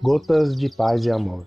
Gotas de Paz e Amor.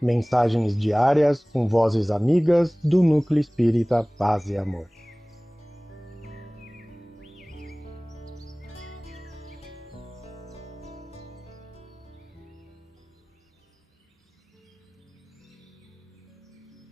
Mensagens diárias com vozes amigas do Núcleo Espírita Paz e Amor.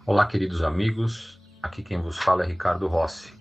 Olá, queridos amigos. Aqui quem vos fala é Ricardo Rossi.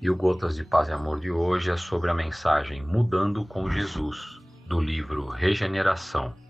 E o Gotas de Paz e Amor de hoje é sobre a mensagem Mudando com Jesus, do livro Regeneração.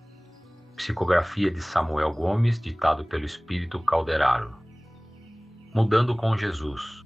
Psicografia de Samuel Gomes, ditado pelo Espírito Calderaro. Mudando com Jesus.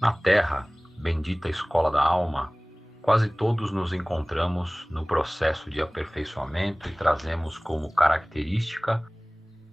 Na Terra, bendita escola da alma, quase todos nos encontramos no processo de aperfeiçoamento e trazemos como característica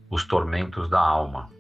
os tormentos da alma.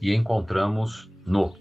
E encontramos no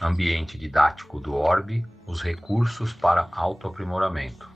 ambiente didático do orbe os recursos para autoaprimoramento.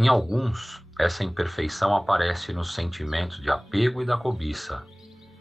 Em alguns, essa imperfeição aparece nos sentimentos de apego e da cobiça.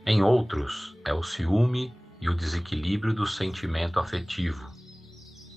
Em outros, é o ciúme e o desequilíbrio do sentimento afetivo.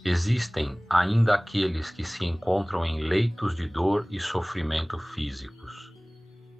Existem ainda aqueles que se encontram em leitos de dor e sofrimento físicos.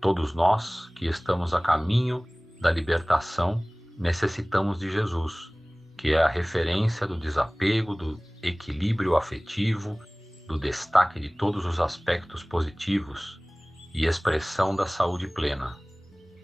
Todos nós que estamos a caminho da libertação necessitamos de Jesus que é a referência do desapego, do equilíbrio afetivo, do destaque de todos os aspectos positivos e expressão da saúde plena.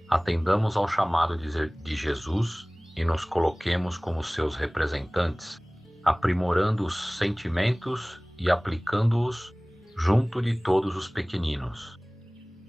Atendamos ao chamado de Jesus e nos coloquemos como seus representantes, aprimorando os sentimentos e aplicando-os junto de todos os pequeninos.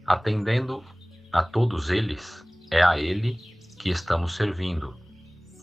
Atendendo a todos eles, é a Ele que estamos servindo.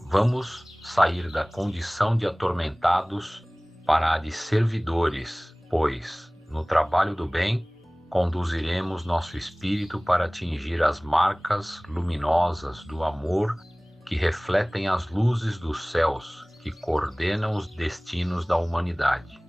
Vamos sair da condição de atormentados para a de servidores, pois, no trabalho do bem, conduziremos nosso espírito para atingir as marcas luminosas do amor que refletem as luzes dos céus que coordenam os destinos da humanidade.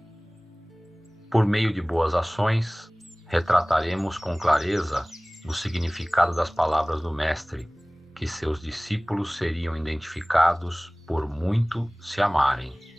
Por meio de boas ações, retrataremos com clareza o significado das palavras do Mestre, que seus discípulos seriam identificados por muito se amarem.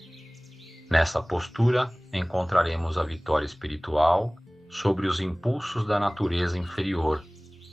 Nessa postura, encontraremos a vitória espiritual sobre os impulsos da natureza inferior,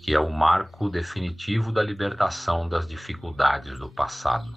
que é o marco definitivo da libertação das dificuldades do passado.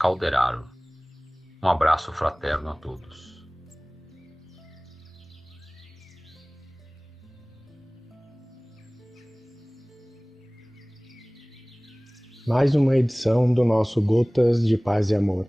Calderaro. Um abraço fraterno a todos. mais uma edição do nosso Gotas de Paz e Amor.